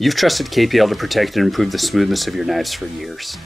You've trusted KPL to protect and improve the smoothness of your knives for years.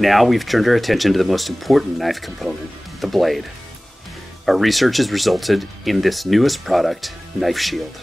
Now we've turned our attention to the most important knife component, the blade. Our research has resulted in this newest product, Knife Shield.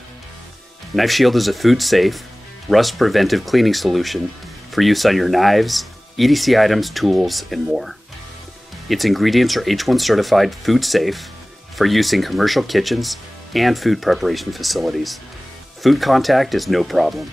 Knife Shield is a food safe, rust preventive cleaning solution for use on your knives, EDC items, tools, and more. Its ingredients are H1 certified food safe for use in commercial kitchens and food preparation facilities. Food contact is no problem.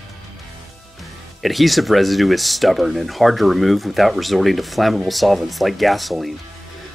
Adhesive residue is stubborn and hard to remove without resorting to flammable solvents like gasoline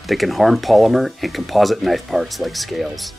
that can harm polymer and composite knife parts like scales.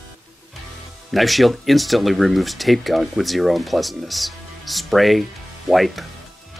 Knife Shield instantly removes tape gunk with zero unpleasantness. Spray, wipe,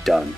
done.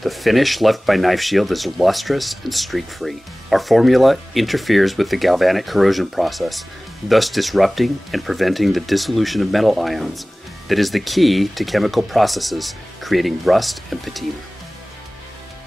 The finish left by Knife Shield is lustrous and streak free. Our formula interferes with the galvanic corrosion process, thus disrupting and preventing the dissolution of metal ions that is the key to chemical processes creating rust and patina.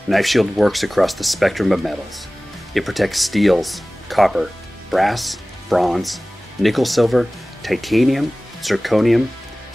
Knife Shield works across the spectrum of metals. It protects steels, copper, brass, bronze, nickel silver, titanium, zirconium,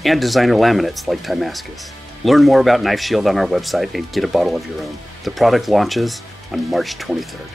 and designer laminates like Timascus. Learn more about Knife Shield on our website and get a bottle of your own. The product launches on March 23rd.